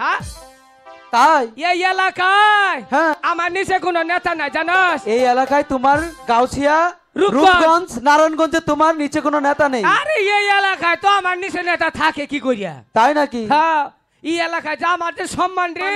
হ্যাঁ? তাই? এই এলাকায়? হ্যাঁ। আমার নিচে কোনো নেতা নাই জানাস? এই এলাকায় তোমার গাউছিয়া রূপগঞ্জ। নারায়ণগঞ্জে তোমার নিচে কোনো নেতা নেই। আরে এই এলাকায় তো আমার নিচে নেতা থাকে কি করিয়া? তাই নাকি? হ্যাঁ এই এলাকায় যা আমাদের সম্মান রে।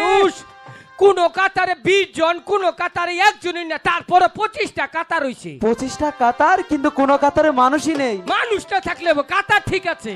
কোন কাতারে বিশ জন কোন কাতারে একজনই না তারপরে পঁচিশটা কাতার হইছে। পঁচিশটা কাতার কিন্তু কোন কাতারে মানুষই নেই। মানুষটা থাকলে কাতার ঠিক আছে।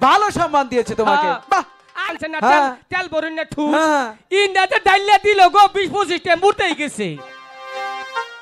ভালো সম্মান দিয়েছে তোমাকে। হ্যাঁ। বাহ! আনছে না হ্যাঁ। তেল- তেল ভরুন না ঠু হ্যাঁ। ইন্ডিয়াতে ডাইলে দিল গো বিশ পঁচিশটা মুতেই গেছে।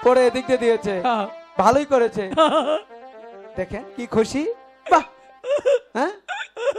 পরে এদিক দিয়ে দিয়েছে। হ্যাঁ। ভালোই করেছে। দেখেন কি খুশি। বাহ! হ্যাঁ?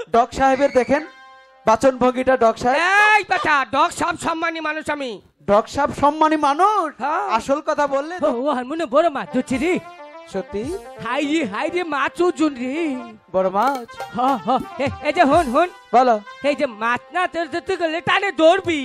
ডক সাহেবের দেখেন বাচন ভঙ্গিটা ডক সাহেব। এই বাটা ডগ সব সম্মানী মানুষ আমি। ডক সাহেব সম্মানী মানুষ। আসল কথা বললে ও মনে বড় মাছ ধরছি রে। সত্যি? হাই রে হাই রে মাছ ওজন রে। বড় মাছ? হ হ এই যে হন হন। বলো। এই যে মাছ না তোর ধরতে গেলে টানে দৌড়বি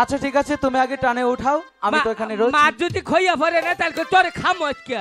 আচ্ছা ঠিক আছে তুমি আগে টানে উঠাও। আমি তো এখানে রয়েছি। মাছ যদি খইয়া পড়ে না তাহলে তোরে খামো আজকে।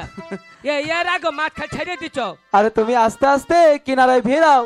এ এর আগে মাছ খা ছেড়ে দিছ আরে তুমি আস্তে আস্তে কিনারায় ভিড়াও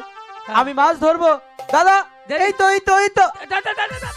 হ্যাঁ। আমি মাছ ধরবো। দাদা এই তো এই তো এই তো। দা, দা, দা, দা, দা।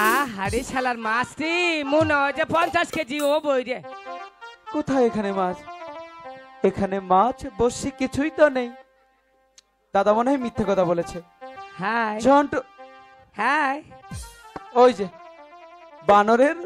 আহ হারে শালার মাছ রে মনে হয় যে পঞ্চাশ কেজি ও বই রে। কোথায় এখানে মাছ? এখানে মাছ বসি কিছুই তো নেই। দাদা মনে হয় মিথ্যে কথা বলেছে। হাই ঝন্টু। হাই ওই যে বানরের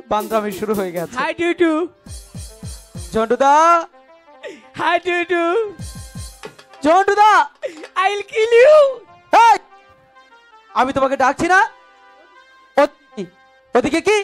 শুরু হয়ে গেছে। হাই দা হাই ঝন্টু দা আইল কিল ইউ! আমি তোমাকে ডাকছি না? ওদিকে কি?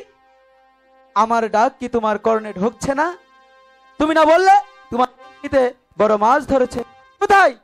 আমার ডাক কি তোমার কর্ণে ঢুকছে না? তুমি না বললে? তোমার বড় মাছ ধরেছে। কোথায়?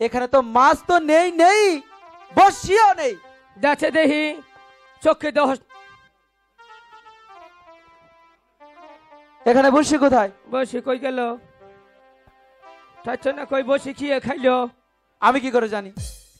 এখানে তো মাছ তো নেই নেই। বসিও নেই। যাচ্ছে দেখি চোখে দহ। এখানে বসি কোথায়? বসে কই গেল? না কই বসে খেয়ে খাইলো? আমি কি করে জানি?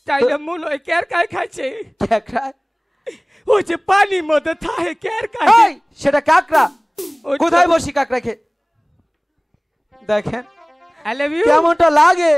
তাইলে মনে হয় কের কায় খাইছে ওই যে পানির মধ্যে থাহে কের কায় এই, সেটা কাকড়া। ওই কোথায় বসি কাকড়া খে দেখেন আই লাভ ইউ কেমনটা লাগে?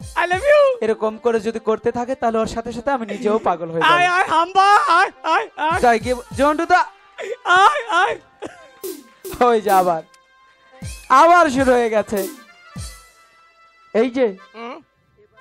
আই লাভ ইউ এরকম করে যদি করতে থাকে তাহলে ওর সাথে সাথে আমি নিজেও পাগল হয়ে আয় আয় হাম্বা আয় আয় আয়। যাই গিয়ে জন্টু আয় আয়। ওই যে আবার। আবার শুরু হয়ে গেছে। এই যে হুম?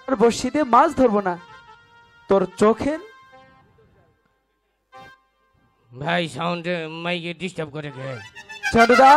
আর বসি দিয়ে মাছ ধরবো না। তোর চোখের ভাই সাউন্ড মাইকে ডিস্টার্ব করে গে ঝন্টুদা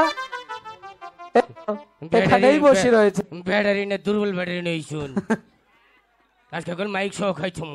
এখানেই বসে রয়েছে। ব্যাটারি না দুর্বল ব্যাটারি নেই শুন আজকে এখন মাইক সহ খাইছো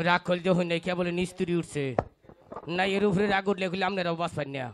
রাগ করলে হই নাই কে বলে নিস্তুরি উঠছে? না এর উপরে রাগ উঠলে খুলে আপনারাও বাস না।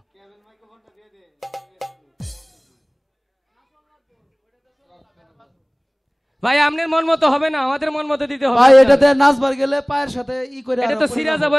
ভাই আপনার মন মতো হবে না আমাদের মন মতো দিতে হবে ভাই এটাতে নাচবার গেলে পায়ের সাথে ই করে এটা তো পরিমাণ- সিরিয়াস যাব।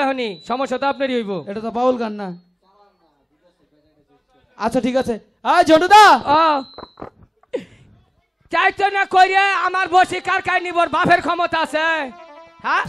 সমস্যা তো আপনারই হইব। এটা তো বাউল গান না। আচ্ছা ঠিক আছে। ঝন্টুদা ও। চাইতো না করিয়ে আমার বসে কার নিবর বাপের ক্ষমতা আছে। হ্যাঁ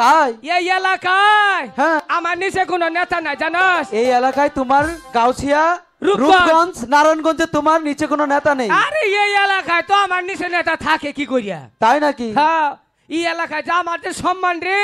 তাই? এই এলাকায়? হ্যাঁ। আমার নিচে কোনো নেতা নাই জানাস? এই এলাকায় তোমার গাউছিয়া রূপগঞ্জ। নারায়ণগঞ্জে তোমার নিচে কোনো নেতা নেই। আরে এই এলাকায় তো আমার নিচে নেতা থাকে কি করিয়া তাই নাকি? হ্যাঁ এই এলাকায় যা আমাদের সম্মান রে।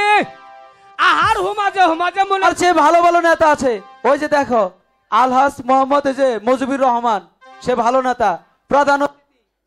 আহার হুমাজে হুমাজে মনে চেয়ে ভালো ভালো নেতা আছে। ওই যে দেখো আলহাস মোহাম্মদ এই যে মজিবুর রহমান সে ভালো নেতা। প্রধান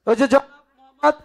ওই যে মোহাম্মদ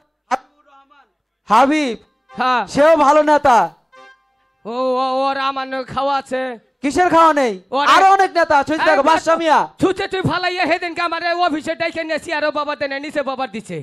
হাবিব হ্যাঁ। সেও ভালো নেতা। ও ও ওর আমার খাওয়া আছে। কিসের খাওয়া নেই? আরও অনেক নেতা আছে ওই দেখো বাদশা ছুটে তুই ফালাইয়া হেদিনকে আমার অফিসে ডাইকে নিয়েছি আরও বাবা দেনে নিচে দিছে।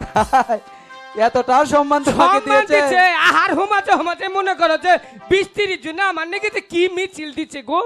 এতটা সম্মান তোমাকে সম্মান দিয়েছে। দিচ্ছে আহার হুমাতে হুমাতে মনে করো যে বিশ তিরিশ জন আমার নাকি যে কি মিছিল দিচ্ছে গো।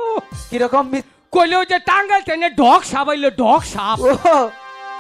কীরকম মি- কইলেও যে টাঙ্গাল টেনে ডগ সাবাইলো ডগ সাপ।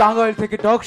টাঙ্গাইল থেকে ডক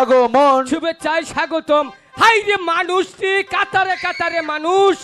আগমন। শুভেচ্ছায় স্বাগতম। হাই রে মানুষ রে কাতারে কাতারে মানুষ?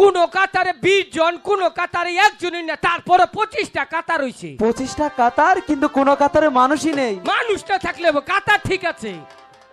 কোন কাতারে বিশ জন কোন কাতারে একজনই না তারপরে পঁচিশটা কাতার হইছে। পঁচিশটা কাতার কিন্তু কোন কাতারে মানুষই নেই। মানুষটা থাকলে কাতার ঠিক আছে।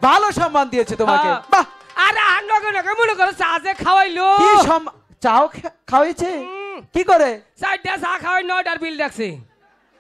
ভালো সম্মান দিয়েছে তোমাকে। হ্যাঁ। বাহ! আরে আর নগে নগে মনে করো চা যে খাওয়াইলো। কি চাও খাওয়াইছে। কি করে? চারটা চা খাওয়াই নয়টার বিল দেখছে।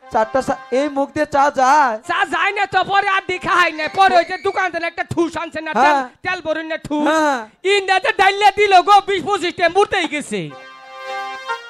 চারটা এই মুখ দিয়ে চা যায়? চা যায় না তো পরে আর দেখা হয় না। পরে ওই যে দোকান থেকে একটা ঠুস আনছে না তেল হ্যাঁ। ভরুন না ঠুস। হ্যাঁ। ইন্ডিয়াতে ডাইলে দিল গো বিশ পঁচিশ টাইম উঠেই গেছে।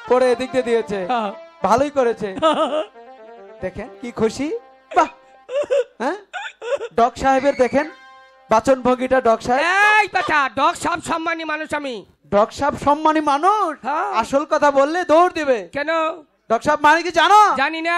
পরে এদিক দিয়ে দিয়েছে। হ্যাঁ। ভালোই করেছে। দেখেন কি খুশি। বাহ। হ্যাঁ? ডক সাহেবের দেখেন। বাচন ভঙ্গিটা ডক সাহেব। এই বেটা ডগ সব সম্মানী মানুষ আমি। ডক সাহেব সম্মানী মানুষ। হ্যাঁ। আসল কথা বললে দৌড় দিবে। কেন? ডক সাহেব মানে কি জানো? জানি না।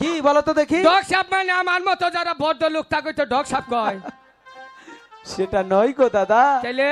কি বলো তো দেখি। সাপ মানে আমার মতো যারা বদ্ধ লোক থাকে তো সাপ কয়। সেটা নয় গো দাদা। তাইলে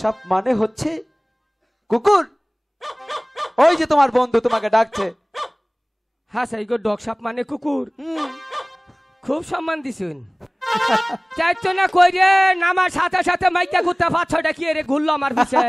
সাপ মানে হচ্ছে কুকুর। ওই যে তোমার বন্ধু তোমাকে ডাকছে। হ্যাঁ সেই গো সাপ মানে কুকুর। হুম, খুব সম্মান দিছুন। চাইছো না কই রে? নামার সাথে সাথে মাইকা কুত্তা পাঁচ ছয়টা কি রে ঘুরলো আমার পিছে।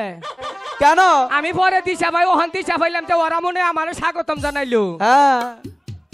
কেন? আমি পরে দিশা ভাই ওখান দিশা পাইলাম তো ওরা মনে আমার স্বাগতম জানাইলো। হ্যাঁ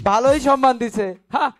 ভালোই সম্মান দিছে। হ্যাঁ?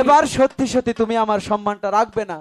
এবার সত্যি সত্যি তুমি আমার সম্মানটা রাখবে না।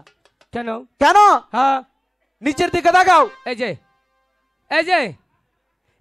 কেন? কেন? হ্যাঁ নিচের দিকে তাকাও। এই যে এই যে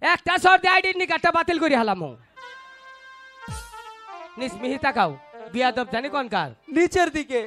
একটা সর্দি আইডির নিকাটটা বাতিল করে হালামো। নিসমিহি তাকাও বিয়াদব জানি কোন কার। নিচের দিকে।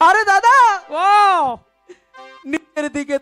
আরে দাদা! ও! নিচের দিকে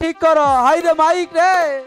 ঠিক করো। হাই রে মাইক রে।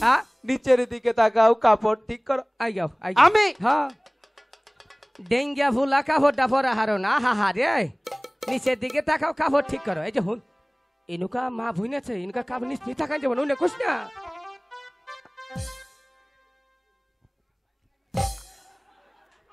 হ্যাঁ? নিচের দিকে তাকাও কাপড় ঠিক করো। আই যাও আই আমি? হ্যাঁ। ডেঙ্গিয়া ফুলা কাপড়টা পরা হারো না হা হা রে। নিচের দিকে তাকাও কাপড় ঠিক করো। এই যে হুন। ইনুকা মা ভুইনেছে ইনুকা কাপড় নিচ নিচ তাকান যাব নুনে কুছ না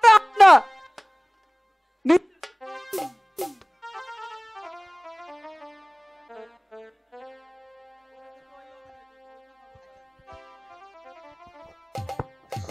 না, না নি-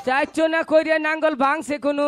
চাইছো না কইরে নাঙ্গল ভাঙছে কোনো।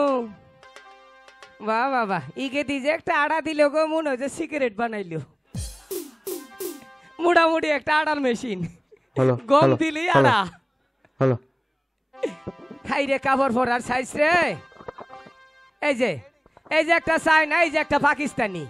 বাহ বাহ বাহ ইগে দি যে একটা আড়া দিল গো মনে হচ্ছে সিগারেট বানাইলো। মোটামুটি একটা আড়ার মেশিন। গম দিলি আড়া। হ্যালো খাই রে কাপড় পরার সাইজ রে। এই যে এই যে একটা চায়না এই যে একটা পাকিস্তানি।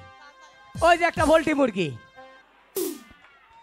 ওই যে একটা পোল্ট্রি মুরগি।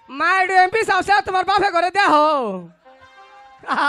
মায়ের এমপি সাউসে তোমার বাপে করে দেহ।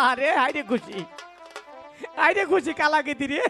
আরে হাইরে খুশি। হাইরে খুশি কালাকে দিরে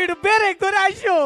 একটু বেড়ে করে আইসো।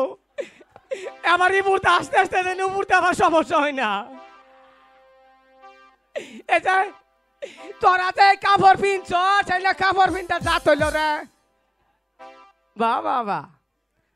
আবার এই মুহূর্তে আস্তে আস্তে যেন মুহূর্তে আবার সমস্যা হয় না। এটা তোরা তো এই কাপড় পিনছ চাইলে কাপড় পিনটা জাত হইল রে। বা বা বা।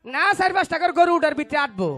না চারি পাঁচ টাকার গরু উঠার ভিতরে আটবো।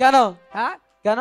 কেন? হ্যাঁ কেন?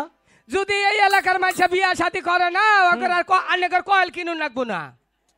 যদি এই এলাকার মানুষ বিয়া শাদি করে না ওকে আর অনেকের কয়েল কিনুন লাগবো না।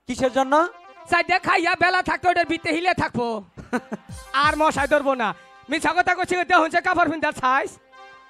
কিসের জন্য? সাইডে খাইয়া বেলা থাকতো ওটার ভিতরে হিলে থাকব। আর মশাই ধরবো না। মিছা কথা করছি দেহ হচ্ছে কাপড় পিন্ধার ছাইস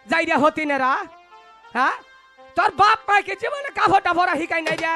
যাই রে হতি নেরা হ্যাঁ? তোর বাপ মাইকে জীবনে কাপড় টাপড় শিকাই নাই রে?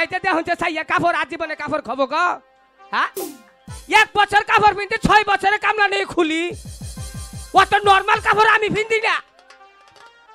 এইটা দেহ হচ্ছে চাইয়া কাপড় আজীবনে কাপড় খাব গো হ্যাঁ? এক বছর কাপড় পিনতে ছয় বছরে কামলা নেই খুলি। অত নর্মাল কাপড় আমি পিন্দি না।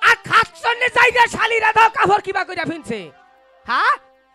আর খাচ্ছন্নে যাই রে শালিরা দাও কাপড় কিবা কইরা পিনছে হ্যাঁ?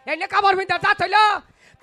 এনে কাপড় পিনতে যা থইল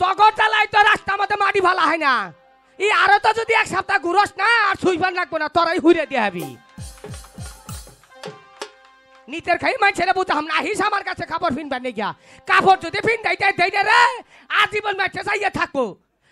তগর জ্বালাই তো রাস্তা মধ্যে মাটি ভালা হয় না। ই আরও তো যদি এক সপ্তাহ ঘুরস না আর ছুইবার লাগবো না তোরাই হুইরে দিয়ে হবি নিতের খাই মানছেরা বুঝতাম না হিস আমার কাছে কাপড় ফিনবার নেই গিয়া। কাপড় যদি ফিন দেয় দেয় রে আজীবন মাঠে যাইয়া থাকব।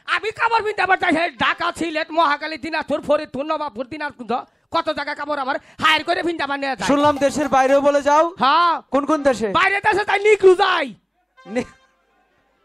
আমি কাপড় ফিনতে আবার যাই ঢাকা সিলেট মহাকালী দিনাজপুর ফরিদপুর নবাবপুর দিনাজপুর কত জায়গা কাপড় আমার হায়ার করে ফিনতে আবার নিয়ে শুনলাম দেশের বাইরেও বলে যাও। হ্যাঁ। কোন কোন দেশে? বাইরে দেশে তাই নিকলু যাই।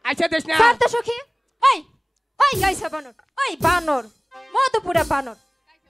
আইসা দেশ না শান্ত সখী ওই ওই গাইছা বানর ওই বানর মধুপুরা বানর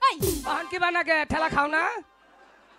ওই অহন কি বানাকে ঠেলা খাও না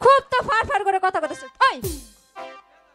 খুব তো ফার ফার করে কথা কথা ওই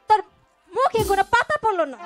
তোর মুখে কোনো পাতা পড়ল না।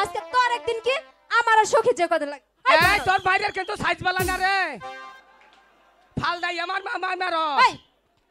আজকে তোর একদিন কি আমার আর সখী যে কথা লাগে। এই তোর বাইরের কিন্তু সাইজ বালা না রে। ফাল দাই আমার মা মা মারো। ওই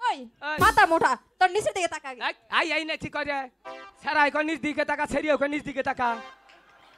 ওই। মাথা মোটা। তোর নিচের দিকে তাকা আই আই না ঠিক করে। সারাই কো নিজ দিকে তাকা সেরিও কো নিজ দিকে তাকা।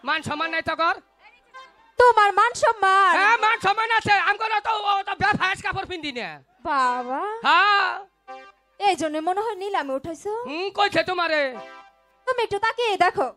মান সমান নাই তো কর তোমার মান সম্মান। হ্যাঁ মান সমান আছে। আমগো তো ও তো বেফাস কাপড় পিন্দি না। বাবা। হ্যাঁ। এই জন্য মনে হয় নিলামে উঠাইছো। হুম কইছে তোমারে। তুমি একটু তাকিয়ে দেখো।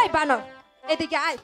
ওই বানর এদিকে আয়।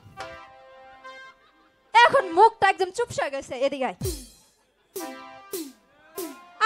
এখন মুখটা একদম চুপসা গেছে এদিকে আয়।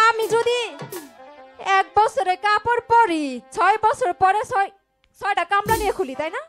আমি যদি এক বছরে কাপড় পরি ছয় বছর পরে ছয় ছয়টা কামলা নিয়ে খুলি তাই না?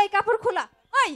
এই কাপড় খোলা। ওই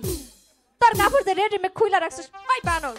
তোর কাপড় যে রেডিমেড খুইলা রাখছিস ওই বানর।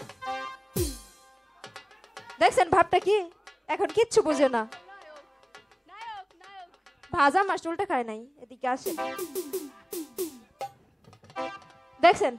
দেখছেন ভাবটা কি? এখন কিচ্ছু বুঝে না। ভাজা মাছ উল্টে খায় নাই এদিকে আসে দেখছেন?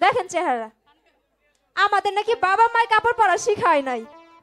দেখেন চেহারা আমাদের নাকি বাবা মায় কাপড় পরা শিখায় নাই।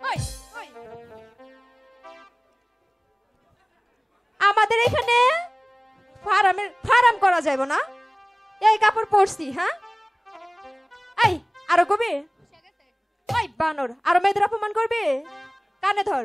ওই, আমাদের এখানে? ফার্মের ফার্ম করা যাইব না? এই কাপড় পরছি হ্যাঁ? এই, আরও কবি? ওই বানর, আরও মেয়েদের অপমান করবে? কানে ধর।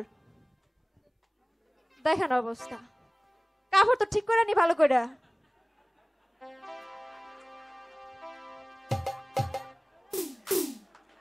দেখেন অবস্থা। কাপড় তো ঠিক করে নি ভালো করে।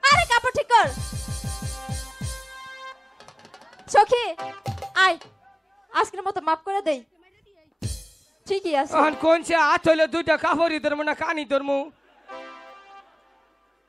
আরে, কাপড় ঠিক কর। সখী, আয়। আজকের মতো মাফ করে দেই। ঠিকই আছে। এখন কোন সে হাত হইলে দুইটা কাপড়ই ধরবো না কানি ধরবো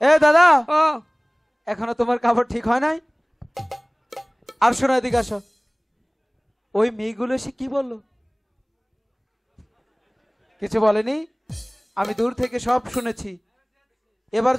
এ দাদা ও। এখনও তোমার কাপড় ঠিক হয় নাই? আর শোনো এদিকে আসো। ওই মেয়েগুলো এসে কি বলল? কিছু বলেনি? আমি দূর থেকে সব শুনেছি। এবার